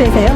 되세요?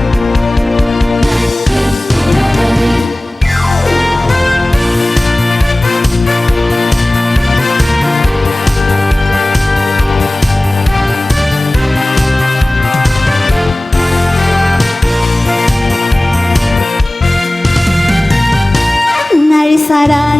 날 사랑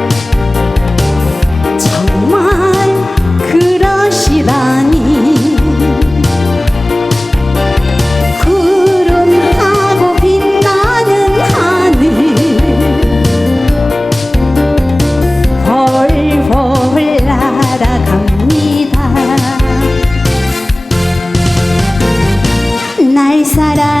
날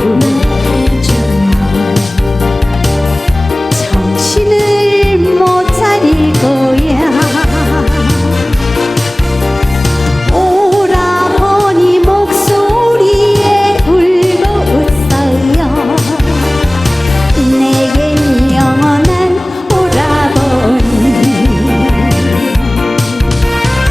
you.